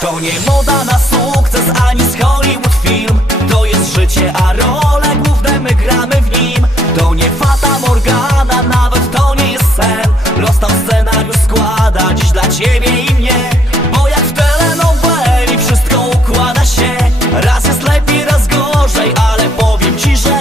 To nie moda na sukces ani z Hollywood film. To jest życie, a role główne my gramy w nim. To nie Fata Morgana, nawet to nie jest sen. Los tam scenariusz składa, dziś dla ciebie i mnie. Bo jak w telenoweli wszystko układa się. Raz jest lepiej, raz gorzej, ale powiem ci, że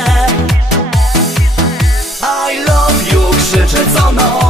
I love you krzyczę co noc.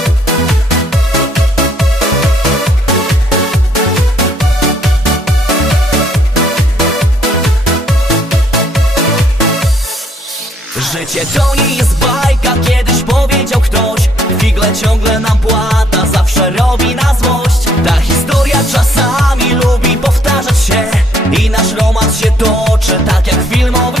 Życie to nie jest bajka, kiedyś powiedział ktoś Figle ciągle nam płata, zawsze robi na złość. Ta historia czasami lubi powtarzać się I nasz romans się toczy, tak jak filmowy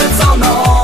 Shit's on the noc